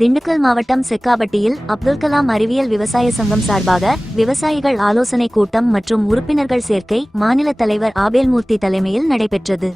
திண்டுக்கல் மாவட்டம் செக்காபட்டியில் அப்துல் கலாம் அறிவியல் விவசாய சங்கம் சார்பாக விவசாயிகள் ஆலோசனை கூட்டம் மற்றும் உறுப்பினர்கள் சேர்க்கை மாநில தலைவர் ஆபேல்மூர்த்தி தலைமையில் நடைபெற்றது.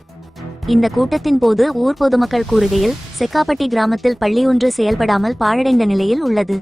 இந்த கூட்டத்தின் போது ஊர் பொதுமக்கள் கூறுகையில் செக்காப்பட்டி கிராமத்தில் பள்ளி ஒன்று செயல்படாமல் பாழடைந்த நிலையில் உள்ளது.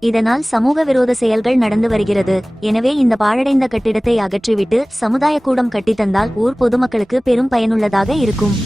இதனால் சமூக விரோத செயல்கள் நடந்து வருகிறது. எனவே இந்த பாழடைந்த கட்டிடத்தை அகற்றிவிட்டு சமுதாய கூடம் கட்டித்தந்தால் ஊர் பொதுமக்களுக்கு பெரும் பயனுள்ளதாக இருக்கும்.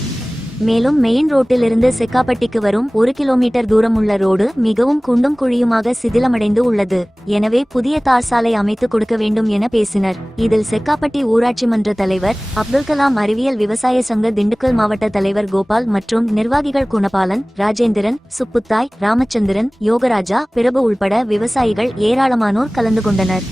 மேலும் மெயின் ரோட்டிலிருந்து செக்காப்பட்டிக்கு வரும் ஒரு கிலோமீட்டர் தூரம் உள்ள ரோடு மிகவும் குண்டும் குழியுமாக சிதிலமடைந்து உள்ளது. எனவே புதிய தார் சாலை அமைத்து கொடுக்க வேண்டும் என பேசினர். இதில் செக்காப்பட்டி ஊராட்சி மன்ற தலைவர் அப்துல் கலாம் அறிவியல் விவசாய சங்க திண்டுக்கல் மாவட்ட தலைவர் கோபால் மற்றும் நிர்வாகிகள் குணபாலன் ராஜேந்திரன் சுப்புத்தாய் ராமச்சந்திரன் யோகராஜா பிரபு உள்பட விவசாயிகள் ஏராளமானோர் கலந்து கொண்டனர்.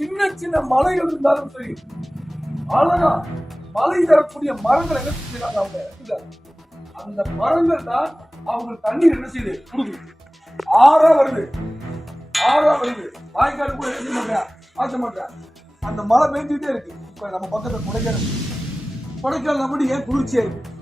சின்ன சின்ன மலைகள் இருந்தாலும் சரி அழகா மலை தரக்கூடிய மரங்கள் என்ன செஞ்சுறாங்க அவங்க. அந்த மரங்கள் தான் அவங்க தண்ணீர் என்ன செய்யுது? கொடுக்குது. ஆறா வருது. ஆறா வருது. வாய்க்காடு கூட என்ன செய்ய மாட்டேன் மாட்டேன் அந்த மழை பெஞ்சிட்டே இருக்கு. இப்ப நம்ம பக்கத்துல கொடைக்கானல். கொடைக்கானல் அப்படி ஏன் குளிர்ச்சியா இருக்கு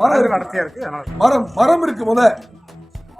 மரம் இருக்கு. நடத்தியா இருக்கு மரம் மரம் இருக்கு முத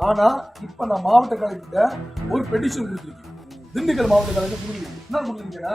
ஆனா இப்ப நான் மாவட்ட கலெக்டர்கிட்ட ஒரு பெட்டிஷன் கொடுத்துருக்கேன். திண்டுக்கல் மாவட்ட கலெக்டர் என்ன கொடுத்துருக்கேன்னா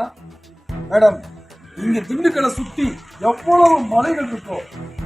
மேடம் இங்க திண்டுக்கலை சுத்தி எவ்வளவு மலைகள் இருக்கோ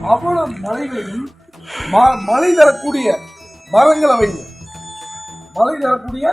அவ்வளவு மலைகளையும் ம- தரக்கூடிய மரங்களை வைங்க. மலை தரக்கூடிய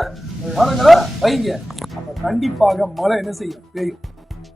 மரங்களை வைங்க. அப்ப கண்டிப்பாக மழை என்ன செய்யும்? பெய்யும்.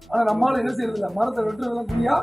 ஆனா நம்மளால என்ன செய்யறது இல்லை மரத்தை வெட்டுறதுலாம் புரியா?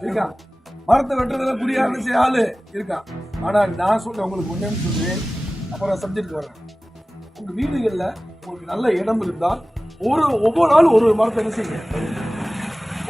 இருக்கான் மரத்தை வெட்டுறதுலாம் புரியா? என்ன செய்ய ஆளு? இருக்கான் ஆனா நான் சொல்றேன் உங்களுக்கு ஒண்ணு சொல்றேன் அப்புறம் சப்ஜெக்ட் வரேன் உங்க வீடுகள்ல உங்களுக்கு நல்ல இடம் இருந்தால் ஒரு ஒவ்வொரு நாளும் ஒரு ஒரு மரத்தை என்ன செய்யுங்க?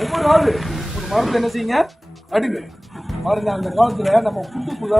ஒவ்வொரு நாள் ஒரு மரத்தை என்ன செய்யுங்க? நடுங்க. பாருங்க அந்த காலத்தில் நம்ம புட்டுக்குள்ள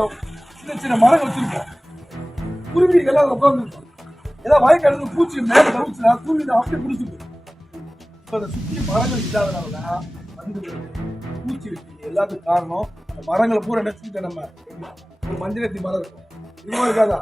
சின்ன சின்ன மரங்கள் வச்சிருக்கோம் குருவிகள் எல்லாம் உட்காந்துருக்கும் ஏதாவது வயக்காடு பூச்சி மேலே தவிச்சுனா குருவி அப்படியே பிடிச்சிருக்கு இப்போ அதை சுற்றி மரங்கள் இல்லாதனால வந்து பூச்சி வெட்டி எல்லாத்துக்கும் காரணம் அந்த மரங்களை பூரா என்ன நம்ம. ஒரு மஞ்சளத்தி மரம் இருக்கும். இதுவா இருக்காதா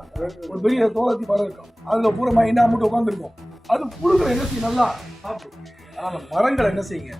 ஒரு பெரிய தோலத்தி மரம் இருக்கும் அதுல பூரா மைனா மட்டும் உட்காந்துருக்கும் அது புழுக்களை என்ன செய்யும்? நல்லா சாப்பிடும். அந்த மரங்களை என்ன செய்யுங்க?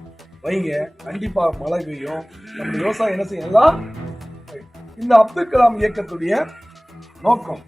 வைங்க. கண்டிப்பா மழை பெய்யும். நம்ம விவசாயம் என்ன செய்யும்? நல்லா இந்த அப்துல் கலாம் இயக்கத்துடைய நோக்கம்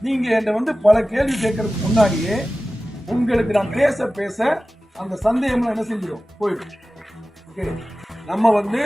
நீங்க என்னை வந்து பல கேள்வி கேட்கறதுக்கு முன்னாடியே உங்களுக்கு நான் பேச பேச அந்த சந்தேகம்லாம் என்ன செஞ்சிடும்? போயிடும். ஓகே நம்ம வந்து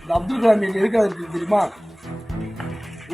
இந்த அப்துல் கலாம் இயக்கம் இருக்கிறதுக்கு தெரியுமா?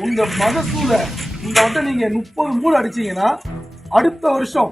உங்க மகசூல இந்த வட்டம் நீங்க முப்பது மூடு அடிச்சீங்கன்னா அடுத்த வருஷம்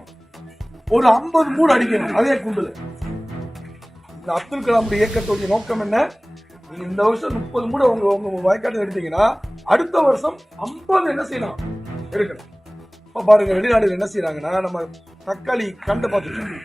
ஒரு ஐம்பது மூடு அடிக்கணும் அதே குண்டுல. இந்த அப்துல் கலாம் இயக்கத்துடைய நோக்கம் என்ன? நீங்க இந்த வருஷம் முப்பது மூட உங்க உங்க வயக்காட்டு எடுத்தீங்கன்னா அடுத்த வருஷம் ஐம்பது என்ன செய்யலாம்? எடுக்கணும். இப்ப பாருங்க வெளிநாடுகள் என்ன செய்யறாங்கன்னா நம்ம தக்காளி கண்டை பார்த்துருக்கோம்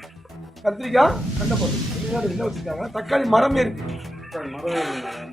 கத்திரிக்காய் கண்டை பார்த்துருக்கோம் வெளிநாடு என்ன வச்சிருக்காங்க தக்காளி மரமே இருக்கு.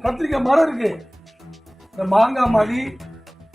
கத்திரிக்காய் மரம் இருக்கு. இந்த மாங்காய் மாதிரி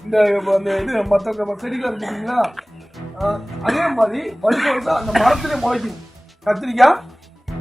இந்த அந்த இது மற்ற செடிகள் இருக்குங்களா அதே மாதிரி வருஷம் வருஷம் அந்த மரத்திலே முளைக்கும் கத்திரிக்காய்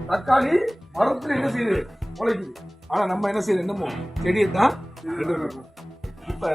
தக்காளி மரத்தில் என்ன செய்யுது? முளைக்குது. ஆனால் நம்ம என்ன செய்யுது? என்னமோ செடியை தான் இப்போ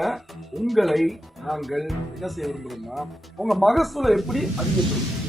உங்களை நாங்கள் என்ன செய்ய விரும்புகிறோம்னா உங்கள் மகசூலை எப்படி அதிகப்படுத்தும்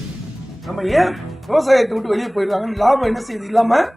நம்ம ஏன் விவசாயத்தை விட்டு வெளியே போயிடுறாங்க லாபம் என்ன செய்யுது? இல்லாமல்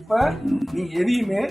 இப்போ நீங்கள் எதையுமே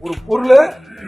ஒரு பொருளை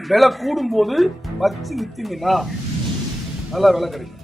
விலை கூடும் போது வச்சு வித்தீங்கன்னா நல்ல விலை கிடைக்கும்.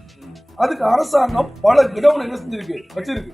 அதுக்கு அரசாங்கம் பல கிடவுல என்ன செஞ்சிருக்கு? வச்சிருக்கு.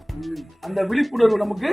அந்த விழிப்புணர்வு நமக்கு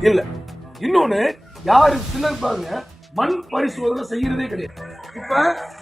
இல்ல. இன்னொன்னு யாரு சிலர் பாருங்க மண் பரிசோதனை செய்யறதே கிடையாது. இப்ப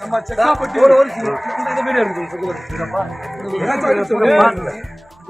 நம்ம செக்காப்பட்டி ஒரு ஒரு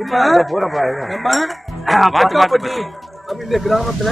இப்ப நம்ம செக்காப்பட்டி அப்படின்ற கிராமத்துல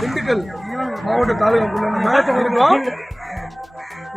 திண்டுக்கல் மாவட்ட தாலுகாக்குள்ள நம்ம இருக்கோம்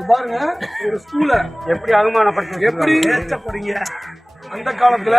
பாருங்க ஒரு ஸ்கூல எப்படி அவமானப்படுத்தி எப்படி ஏற்றப்படுங்க அந்த காலத்துல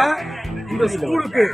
இந்த ஸ்கூலுக்கு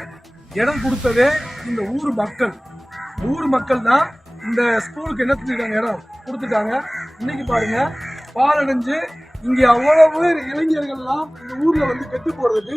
இடம் கொடுத்ததே இந்த ஊர் மக்கள். ஊர் மக்கள் தான் இந்த ஸ்கூலுக்கு என்ன செஞ்சிருக்காங்க? இடம் கொடுத்துட்டாங்க. இன்னைக்கு பாருங்க பாலடைஞ்சு இங்க அவ்வளவு இளைஞர்கள்லாம் இந்த ஊர்ல வந்து கெட்டு போறதுக்கு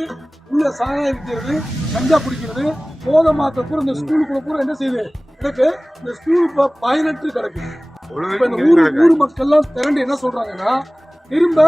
உள்ள சாராயம் விற்கிறது கஞ்சா குடிக்கிறது போதை மாத்த பூரா இந்த ஸ்கூலுக்குள்ள பூரா என்ன செய்யுது? கிடக்கு. இந்த ஸ்கூல் இப்ப பயனற்று கிடக்கு. இப்ப இந்த ஊர் ஊர் மக்கள் எல்லாம் திரண்டு என்ன சொல்றாங்கன்னா திரும்ப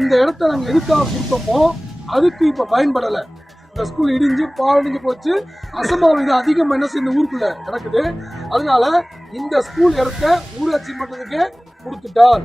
இந்த இடத்த நாங்க எதுக்காக கொடுத்தோமோ அதுக்கு இப்ப பயன்படல. இந்த ஸ்கூல் இடிஞ்சு பாழடைஞ்சு போச்சு. அசம்பாவிதம் அதிகம் என்ன செய்ய இந்த ஊருக்குள்ள கிடக்குது. அதனால இந்த ஸ்கூல் இடத்த ஊராட்சி மன்றத்துக்கு கொடுத்துட்டால்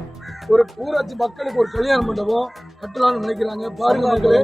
ஒரு ஊராட்சி மக்களுக்கு ஒரு கல்யாண மண்டபம் கட்டலாம்னு நினைக்கிறாங்க. பாருங்க மக்களே.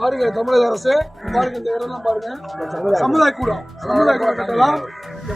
பாருங்க தமிழக அரசு. பாருங்க இந்த இடம்லாம் பாருங்க. சமுதாய கூடம். சமுதாய கூடம் கட்டலாம்.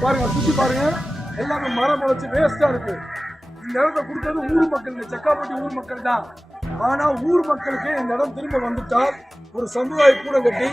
பாருங்க சுத்தி பாருங்க. எல்லாமே மரம் முளைச்சு வேஸ்டா இருக்கு. இந்த இடத்த கொடுத்தது ஊர் மக்கள் இந்த செக்காப்பட்டி ஊர் மக்கள் தான். ஆனா ஊர் மக்களுக்கு இந்த இடம் திரும்ப வந்துட்டால் ஒரு சமுதாய கூட கட்டி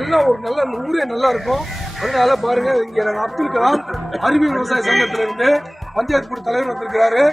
எல்லாம் ஒரு நல்ல ஊரே நல்லா இருக்கும். அதனால பாருங்க இங்க அப்துல் கலாம் அறிவியல் விவசாய சங்கத்துல இருந்து பஞ்சாயத்து போர்டு தலைவர் வந்திருக்கிறாரு.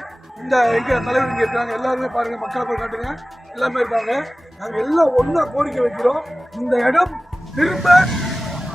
இந்த எங்க தலைவர் இங்க இருக்காங்க. எல்லாருமே பாருங்க மக்களை போய் காட்டுங்க. எல்லாமே இருக்காங்க. நாங்க எல்லாம் ஒன்றா கோரிக்கை வைக்கிறோம். இந்த இடம் திரும்ப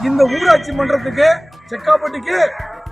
இந்த ஊராட்சி மன்றத்துக்கு செக்காப்பட்டிக்கு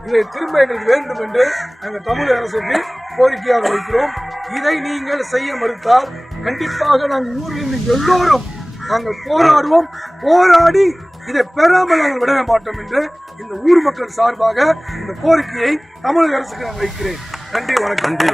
இதை திரும்ப எங்களுக்கு வேண்டும் என்று நாங்கள் தமிழக அரசுக்கு கோரிக்கையாக வைக்கிறோம். இதை நீங்கள் செய்ய மறுத்தால் கண்டிப்பாக நாங்கள் ஊரில் இருந்து எல்லோரும் நாங்கள் போராடுவோம். போராடி இதை பெறாமல் நாங்கள் விடவே மாட்டோம் என்று இந்த ஊர் மக்கள் சார்பாக இந்த கோரிக்கையை தமிழக அரசுக்கு நான் வைக்கிறேன். நன்றி வணக்கம். நன்றி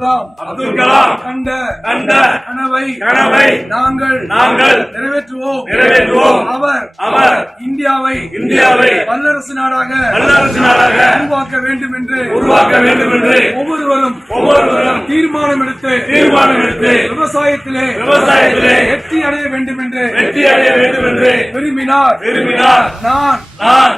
அப்துல் கலாம். கண்ட கண்ட கனவை கனவை நாங்கள் நாங்கள் நிறைவேற்றுவோம். நிறைவேற்றுவோம். அவர் அவர் இந்தியாவை இந்தியாவை வல்லரசு நாடாக வல்லரசு நாடாக உருவாக்க வேண்டும் என்று உருவாக்க வேண்டும் என்று ஒவ்வொருவரும் ஒவ்வொருவரும் தீர்மானம் எடுத்து தீர்மானம் எடுத்து விவசாயத்திலே விவசாயத்திலே வெற்றி அடைய வேண்டும் என்று வெற்றி அடைய வேண்டும் என்று விரும்பினார். விரும்பினார். நான் நான்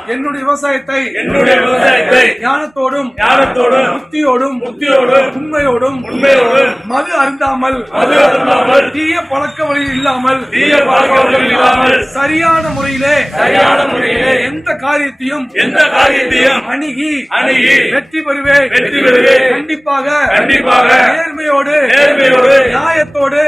என்னுடைய விவசாயத்தை என்னுடைய விவசாயத்தை ஞானத்தோடும் ஞானத்தோடும் புத்தியோடும் புத்தியோடும் உண்மையோடும் உண்மையோடும் மது அருந்தாமல் மது அருந்தாமல் தீய பழக்க வழியில் இல்லாமல் தீய பழக்கவழக்கம் இல்லாமல் சரியான முறையிலே சரியான முறையிலே எந்த காரியத்தையும் எந்த காரியத்தையும் அணுகி அணுகி வெற்றி பெறுவேன் வெற்றி பெறுவேன். கண்டிப்பாக கண்டிப்பாக நேர்மையோடு நேர்மையோடு நியாயத்தோடு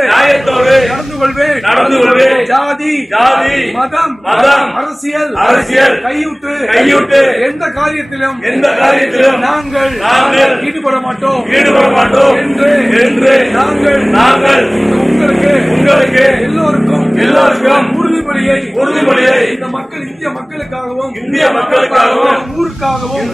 நியாயத்தோடு நடந்து கொள்வேன் நடந்து கொள்வேன். ஜாதி ஜாதி மதம் மதம் அரசியல் அரசியல் கையூட்டு. கையூட்டு. எந்த காரியத்திலும் எந்த காரியத்திலும் நாங்கள் நாங்கள் ஈடுபட மாட்டோம் ஈடுபட மாட்டோம் என்று என்று நாங்கள் நாங்கள் உங்களுக்கு உங்களுக்கு எல்லோருக்கும் எல்லோருக்கும் உறுதிமொழியை உறுதிமொழியை இந்த மக்கள் இந்திய மக்களுக்காகவும் இந்திய மக்களுக்காகவும் ஊருக்காகவும்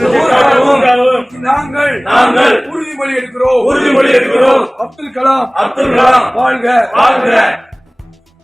நாங்கள் நாங்கள் உறுதிமொழி எடுக்கிறோம். உறுதிமொழி எடுக்கிறோம். அப்துல் கலாம் அப்துல் கலாம் வாழ்க. வாழ்க.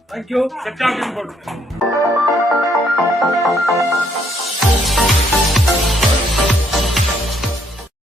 தேங்க்யூ செப்டாம்பியன் போட்டு